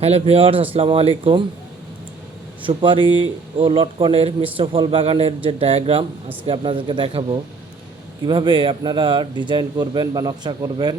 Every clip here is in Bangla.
হ্যালো ভিওয়ার্স আসসালামু আলাইকুম। সুপারি ও লটকনের মিশ্র ফল বাগানের যে ডায়াগ্রাম, আজকে আপনাদেরকে দেখাবো। কীভাবে আপনারা ডিজাইন করবেন বা নকশা করবেন,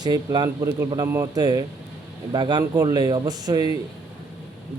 সেই প্ল্যান পরিকল্পনা মতে বাগান করলে অবশ্যই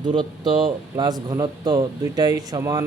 দূরত্ব প্লাস ঘনত্ব দুইটাই সমান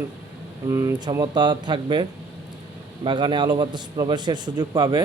সমতা থাকবে। বাগানে আলো বাতাস প্রবেশের সুযোগ পাবে,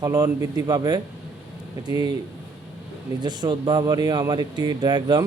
ফলন বৃদ্ধি পাবে। এটি নিজস্ব উদ্ভাবনীয় আমার একটি ডায়াগ্রাম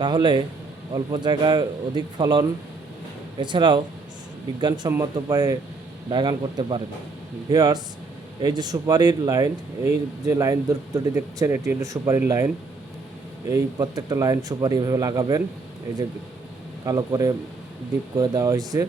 তাহলে অল্প জায়গায় অধিক ফলন, এছাড়াও বিজ্ঞানসম্মত উপায়ে বাগান করতে পারেন। ভিওয়ার্স এই যে সুপারির লাইন এই যে লাইন দূরত্বটি দেখছেন, এটি হলো সুপারির লাইন এই প্রত্যেকটা লাইন সুপারি এভাবে লাগাবেন। এই যে কালো করে ডিপ করে দেওয়া হয়েছে,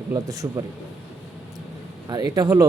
এগুলোতে সুপারি। আর এটা হলো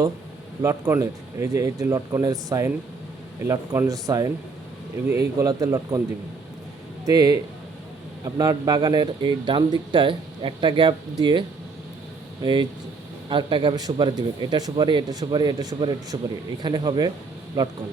লটকনের, এই যে যে লটকনের সাইন লটকনের সাইন এই- গোলাতে লটকন দিবে তে আপনার বাগানের এই ডান দিকটায় একটা গ্যাপ দিয়ে এই আরেকটা গ্যাপে সুপারি দিবেন। এটা সুপারি এটা সুপারি এটা সুপারি এটা সুপারি। এখানে হবে লটকন।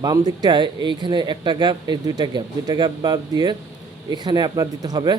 বাম দিকটায় এইখানে একটা গ্যাপ, এই দুইটা গ্যাপ। দুইটা গ্যাপ বাদ দিয়ে এখানে আপনার দিতে হবে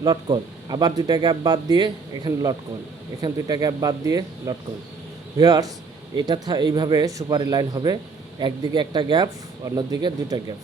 লটকন। আবার দুইটা গ্যাপ বাদ দিয়ে এখানে লটকন। এখানে দুইটা গ্যাপ বাদ দিয়ে লটকন। ভিউয়ার্স এটা থা এইভাবে সুপারি লাইন হবে। একদিকে একটা গ্যাপ, অন্যদিকে দুইটা গ্যাপ।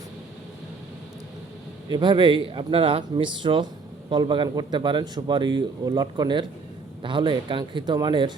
এভাবেই আপনারা মিশ্র ফল বাগান করতে পারেন সুপারি ও লটকনের। তাহলে কাঙ্ক্ষিত মানের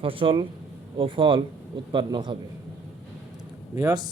ফসল ও ফল উৎপন্ন হবে। ভিউয়ার্স,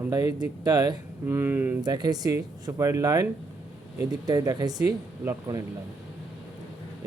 আমরা এই দিকটায় দেখাইছি সুপারির লাইন, এই দিকটায় দেখাইছি লটকনের লাইন।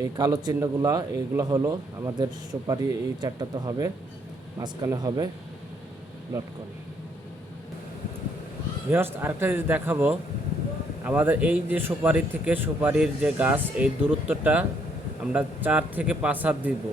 এই কালো চিহ্নগুলা এইগুলো হলো আমাদের সুপারি, এই চারটাতে হবে, মাঝখানে হবে লটকন ভিউয়ার্স আরেকটা জিনিস দেখাবো। আমাদের এই যে সুপারি থেকে সুপারির যে গাছ, এই দূরত্বটা আমরা চার থেকে পাঁচ হাত দিব।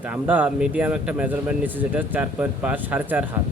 তা আমরা মিডিয়াম একটা মেজারমেন্ট নিচ্ছি যেটা চার পয়েন্ট পাঁচ, সাড়ে চার হাত।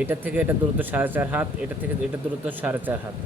এটা থেকে এটা দূরত্ব সাড়ে চার হাত, এটা থেকে এটা দূরত্ব সাড়ে চার হাত।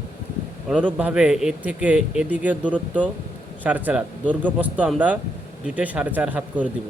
অনুরূপভাবে এর থেকে এদিকে দূরত্ব সাড়ে চার হাত। দৈর্ঘ্যপ্রস্থ আমরা দুইটাই সাড়ে চার হাত করে দিব।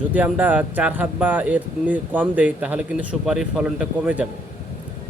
যদি আমরা চার হাত বা এর কম দেই, তাহলে কিন্তু সুপারির ফলনটা কমে যাবে।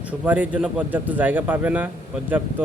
সুপারির জন্য পর্যাপ্ত জায়গা পাবে না, পর্যাপ্ত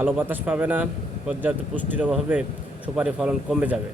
আলো বাতাস পাবে না, পর্যাপ্ত পুষ্টির অভাবে সুপারি ফলন কমে যাবে।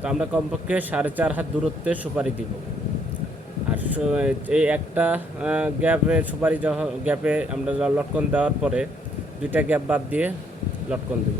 তো আমরা কমপক্ষে সাড়ে চার হাত দূরত্বে সুপারি দিব। আর এই একটা গ্যাপে সুপারি গ্যাপে আমরা লটকন দেওয়ার পরে দুইটা গ্যাপ বাদ দিয়ে লটকন দেব।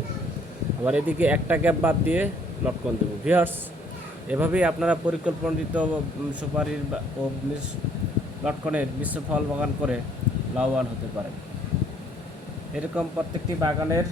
আবার এদিকে একটা গ্যাপ বাদ দিয়ে লটকন দেবো। ভিউয়ার্স এভাবেই আপনারা পরিকল্পনিত সুপারির ও লটকনের মিশ্র ফল বাগান করে লাভবান হতে পারেন। এরকম প্রত্যেকটি বাগানের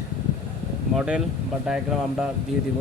মডেল বা ডায়াগ্রাম আমরা দিয়ে দিব।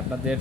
আপনাদের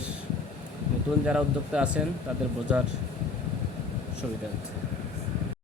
নতুন যারা উদ্যোক্তা আছেন, তাদের বোঝার সুবিধা